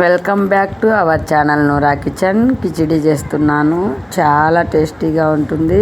Welcome back to our channel Noora kitchen. Khichdi చేస్తున్నాను. చాలా టేస్టీగా ఉంటుంది.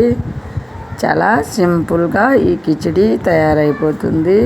చాలా సింపుల్గా ఈ కిచిడి తయారైపోతుంది.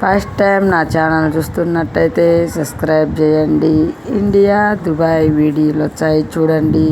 ఫస్ట్ టైం నా ఛానల్ చూస్తున్నట్టయితే సబ్స్క్రైబ్ చేయండి. ఇండియా దుబాయ్ వీడియోలు వచ్చాయి చూడండి.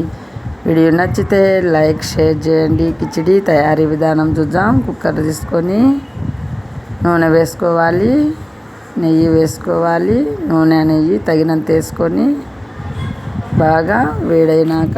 వీడియో నచ్చితే లైక్ షేర్ చేయండి. కిచిడి తయారీ విధానం చూద్దాం. కుక్కర్ తీసుకొని నూనె వేసుకోవాలి. నెయ్యి వేసుకోవాలి నూనె నెయ్యి తగినంత వేసుకొని బాగా వేడైనాక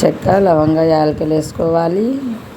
చెక్క లవంగ యాలకలు వేసుకోవాలి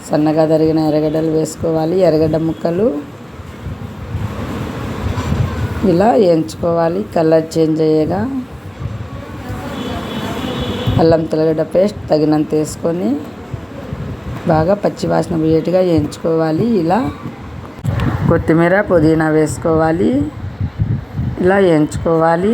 సన్నగా తరిగిన ఎర్రగడ్డలు వేసుకోవాలి ఎర్రగడ్డ ముక్కలు ఇలా వేయించుకోవాలి. కలర్ చేంజ్ అయ్యేగా అల్లం తెల్లగడ్డ పేస్ట్ తగినంత వేసుకొని బాగా పచ్చివాసన పోయేట్టుగా వేయించుకోవాలి. ఇలా కొత్తిమీర పుదీనా వేసుకోవాలి. ఇలా వేయించుకోవాలి.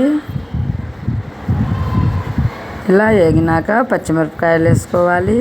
ఇలా వేగినాక పచ్చిమిరపకాయలు వేసుకోవాలి.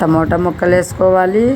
టమోటా ముక్కలు వేసుకోవాలి.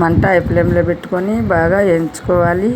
మంట ఐ ఫ్లేమ్లో పెట్టుకొని బాగా వేయించుకోవాలి.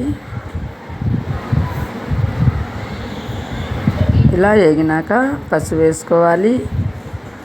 ఇలా వేగినాక పసుపు వేసుకోవాలి.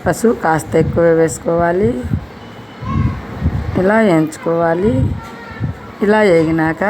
పసుపు కాస్త ఎక్కువ వేసుకోవాలి. ఇలా వేయించుకోవాలి. ఇలా వేగినాక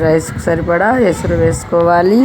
రైస్కి సరిపడా ఎసురు వేసుకోవాలి.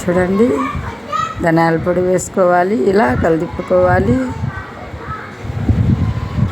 చూడండి ధనియాల పొడి వేసుకోవాలి. ఇలా కలిదిప్పుకోవాలి.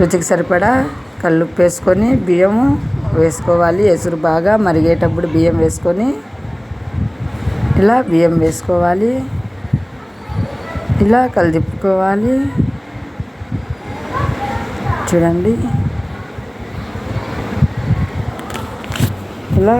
రుచికి సరిపడా కల్లుప్పు వేసుకొని బియ్యము వేసుకోవాలి. ఎసురు బాగా మరిగేటప్పుడు బియ్యం వేసుకొని ఇలా బియ్యం వేసుకోవాలి. ఇలా కలిదిప్పుకోవాలి. చూడండి. ఇలా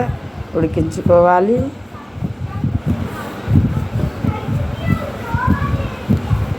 ఉడికించుకోవాలి.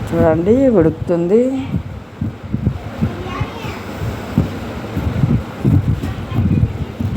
చూడండి ఉడుకుతుంది.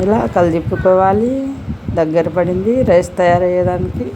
ఇలా కలిదిప్పుకోవాలి. దగ్గర పడింది రైస్ తయారయ్యేదానికి.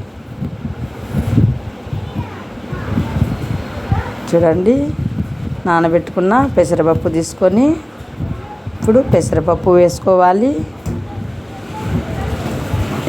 చూడండి. నానబెట్టుకున్న పెసరపప్పు తీసుకొని ఇప్పుడు పెసరపప్పు వేసుకోవాలి.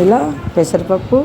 ఇలా పెసరపప్పు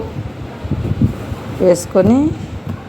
వేసుకొని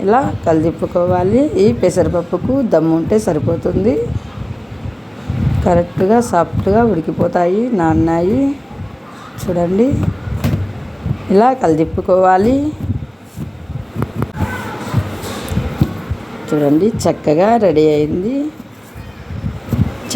ఇలా కలిదిప్పుకోవాలి. ఈ పెసరపప్పుకు దమ్ము ఉంటే సరిపోతుంది. కరెక్ట్గా సాఫ్ట్గా ఉడికిపోతాయి నాన్నాయి. చూడండి. ఇలా కలిదిప్పుకోవాలి. చూడండి చక్కగా రెడీ అయింది.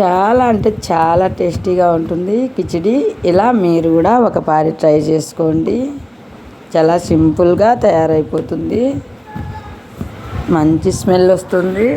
చాలా అంటే చాలా టేస్టీగా ఉంటుంది కిచిడి. ఇలా మీరు కూడా ఒక పారి ట్రై చేసుకోండి. చాలా సింపుల్గా తయారైపోతుంది. మంచి స్మెల్ వస్తుంది.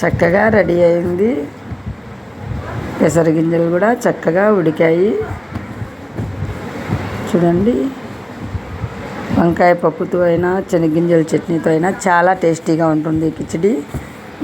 చక్కగా రెడీ అయింది. పెసర గింజలు కూడా చక్కగా ఉడికాయి. చూడండి. వంకాయ పప్పుతో అయినా శనగింజల చట్నీతో అయినా చాలా టేస్టీగా ఉంటుంది కిచిడి.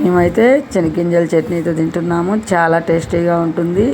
మేమైతే శనగింజల చట్నీతో తింటున్నాము. చాలా టేస్టీగా ఉంటుంది.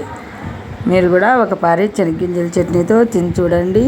మీరు కూడా ఒక పారి శనగింజల చట్నీతో తిని చూడండి.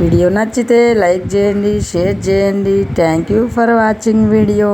వీడియో నచ్చితే లైక్ చేయండి షేర్ చేయండి. Thank you for watching video